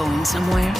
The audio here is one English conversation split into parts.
Going somewhere?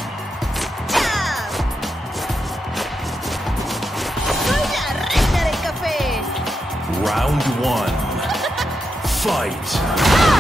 Round one. Fight.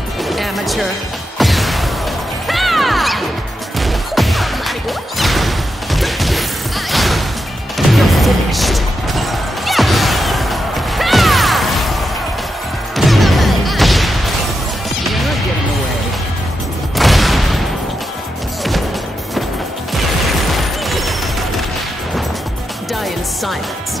Silence.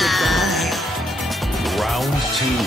Goodbye. Round two.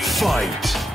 Fight.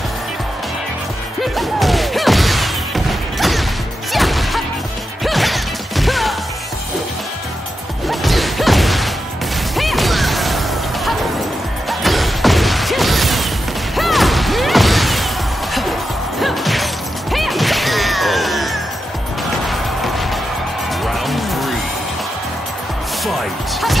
Fight.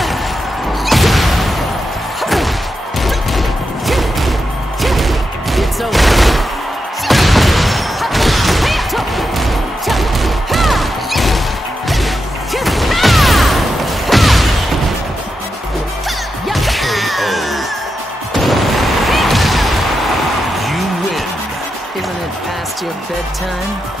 Your bedtime?